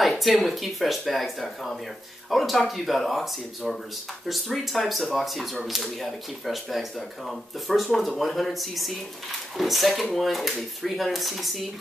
Hi, Tim with KeepFreshBags.com here. I want to talk to you about oxy absorbers. There's three types of oxy absorbers that we have at KeepFreshBags.com. The first one is a 100cc, the second one is a 300cc,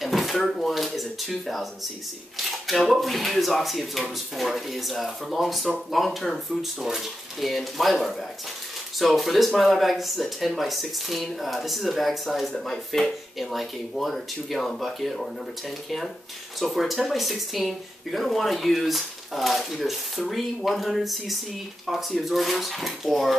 and the third one is a 2000cc. Now what we use oxy absorbers for is uh, for long-term long food storage in Mylar bags. So for this Mylar bag, this is a 10 by 16. Uh, this is a bag size that might fit in like a one or two gallon bucket or a number 10 can. So for a 10 by 16, you're going to want to use uh, either three 100cc oxy absorbers or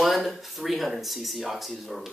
one 300cc oxy absorber.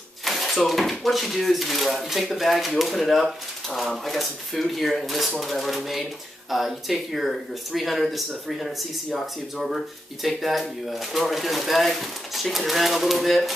So what you do is you, uh, you take the bag, you open it up. Um, I got some food here in this one that I've already made. Uh, you take your, your 300, this is a 300cc oxy absorber, you take that, you uh, throw it right there in the bag, shake it around a little bit,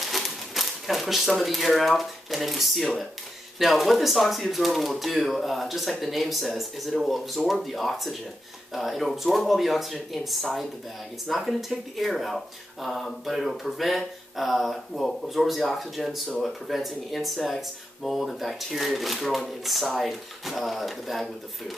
kind of push some of the air out, and then you seal it. Now, what this oxy absorber will do, uh, just like the name says, is that it will absorb the oxygen. Uh, it'll absorb all the oxygen inside the bag. It's not going to take the air out, um, but it'll prevent, uh, well, absorbs the oxygen, so it prevents any insects, mold, and bacteria that are growing inside uh, the bag with the food.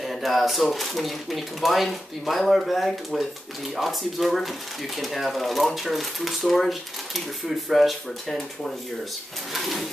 And uh, so when you, when you combine the Mylar bag with the Oxy absorber, you can have a long-term food storage, keep your food fresh for 10, 20 years.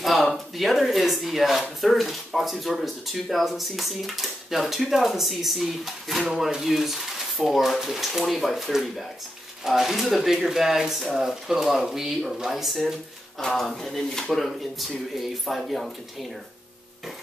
Um, the other is the, uh, the third Oxy absorber is the 2000 cc. Now the 2000 cc you're going to want to use for the 20 by 30 bags. Uh, these are the bigger bags, uh, put a lot of wheat or rice in, um, and then you put them into a 5 gallon container.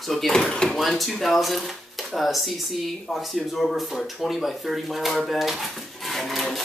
So again, one 2000 uh, cc oxy absorber for a 20 by 30 mylar bag, and then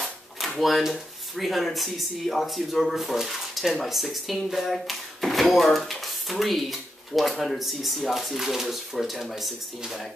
one 300 cc oxy absorber for a 10 by 16 bag, or three 100 cc oxy absorbers for a 10 by 16 bag.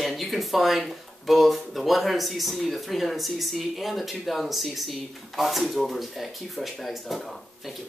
And you can find both the 100 cc, the 300 cc, and the 2000 cc oxy absorbers at keepfreshbags.com. Thank you.